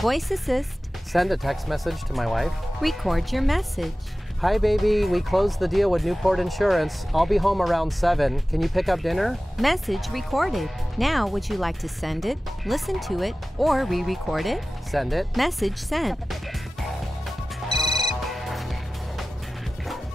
Voice Assist. Send a text message to my wife. Record your message. Hi, baby. We closed the deal with Newport Insurance. I'll be home around 7. Can you pick up dinner? Message recorded. Now, would you like to send it, listen to it, or re record it? Send it. Message sent.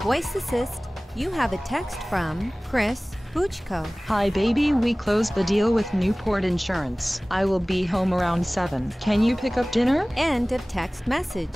Voice Assist. You have a text from Chris Buchko. Hi baby, we closed the deal with Newport Insurance. I will be home around 7. Can you pick up dinner? End of text message.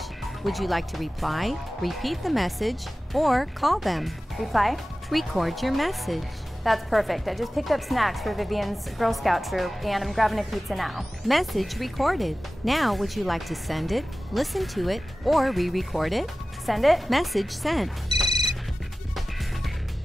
Would you like to reply, repeat the message, or call them? Reply? Record your message. That's perfect. I just picked up snacks for Vivian's Girl Scout troop and I'm grabbing a pizza now. Message recorded. Now, would you like to send it, listen to it, or re record it? Send it? Message sent.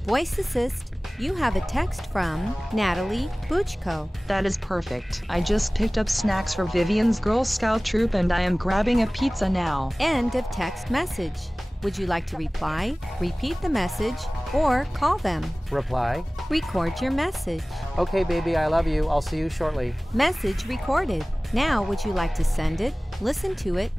Voice Assist. You have a text from Natalie Buchko. That is perfect. I just picked up snacks for Vivian's Girl Scout troop and I am grabbing a pizza now. End of text message. Would you like to reply, repeat the message, or call them? Reply. Record your message. Okay, baby, I love you. I'll see you shortly. Message recorded. Now, would you like to send it, listen to it,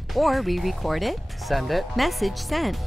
or re record it? Send it. Message sent.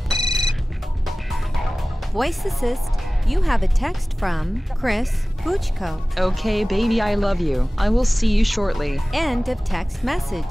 Voice Assist. You have a text from Chris Buchko. Okay baby, I love you. I will see you shortly. End of text message.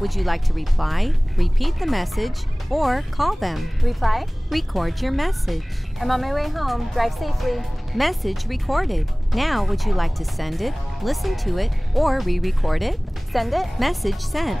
Would you like to reply, repeat the message, or call them? Reply? Record your message. I'm on my way home. Drive safely. Message recorded. Now, would you like to send it, listen to it, or re record it? Send it? Message sent.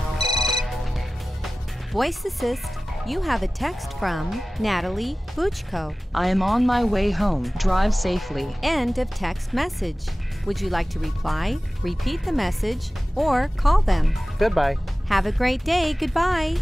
Voice Assist. You have a text from Natalie Buchko. I am on my way home. Drive safely. End of text message. Would you like to reply, repeat the message, or call them? Goodbye. Have a great day. Goodbye.